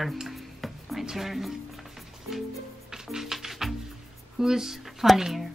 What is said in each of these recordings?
Your turn. My turn. Who's funnier?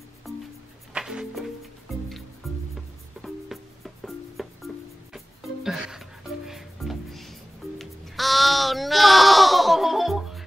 Oh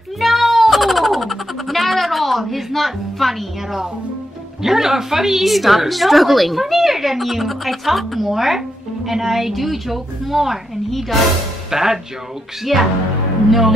No! No! Not at all. He's not funny at all. You're not funny either. Stop. No, Struggling. I'm funnier than you. I talk more and I do joke more and he does. Bad jokes. Yeah. No.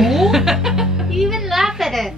you even laugh at it.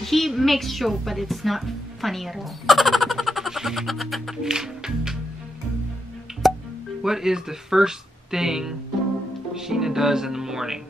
He makes joke but it's not funny at all. What is the first thing Sheena does in the morning?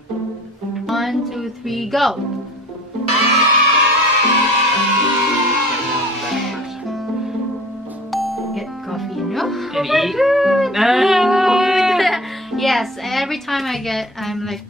One, two, three, go. Get coffee in you. And my eat? God. Ah. yes, every time I get, I'm like,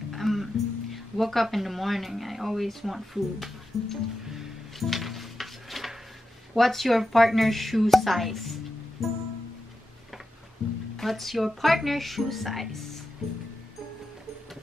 woke up in the morning, I always want food. What's your partner's shoe size? What's your partner's shoe size?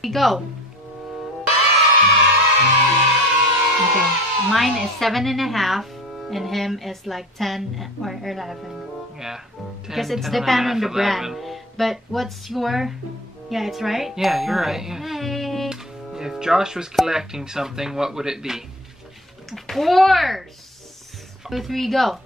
We go. Okay, mine is seven and a half, and him is like ten or eleven. Yeah. 10, Because it's 10 and a depend on the brand. But what's your? Yeah, it's right. Yeah, you're Okay. right. Yeah. Hey. If Josh was collecting something, what would it be? Of course. Two, three, go.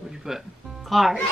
What'd you put? Cars.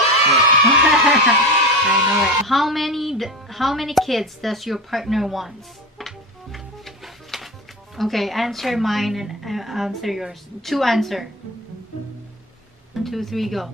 I know it. How many? How many kids does your partner want? Okay, answer mine and uh, answer yours. Two answer. One, two, three, go.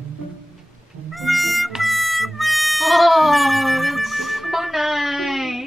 Oh, that's so nice.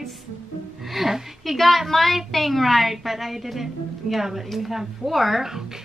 You got my thing right, but I didn't. Yeah, but you have four. Okay.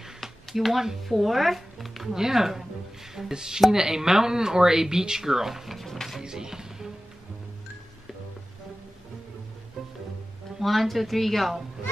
You want four? Yeah. Is Sheena a mountain or a beach girl? That's easy. One, two, three, go. Beach.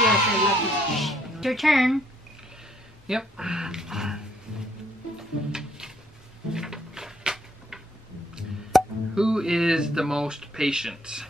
Yes, I love beach. Your turn. Yep. The most patient?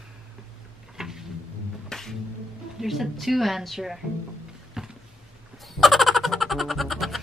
There's a two answer.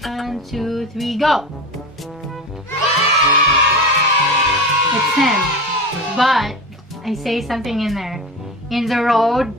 One, two, three, go. It's him. But I say something in there. In the road,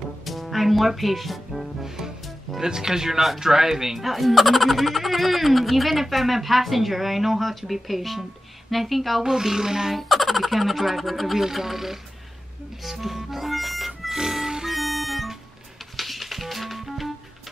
I'm more patient. That's because you're not driving. Mm, mm, mm. Even if I'm a passenger, I know how to be patient. And I think I will be when I become a driver, a real driver.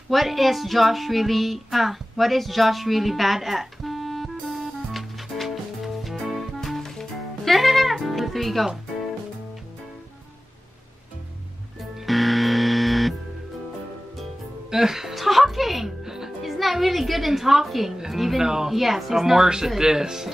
What is Josh really, ah, what is Josh really bad at? Two, three, go. Talking! He's not really good in talking. Mm, Even no. yes, I'm worse good. at this.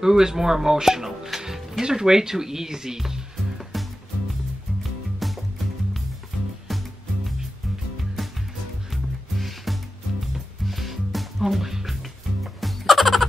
Who is more emotional? These are way too easy. Oh my god.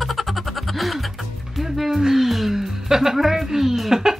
You're very mean. You're very mean.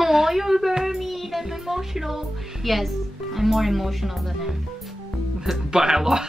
Oh, you're very mean and emotional. Yes, I'm more emotional than him. By a lot.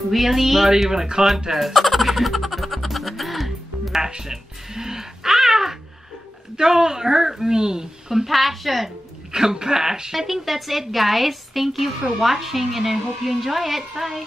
Really? Not even a contest. Passion. Ah! Don't hurt me. Compassion. Compassion. I think that's it, guys. Thank you for watching, and I hope you enjoy it. Bye.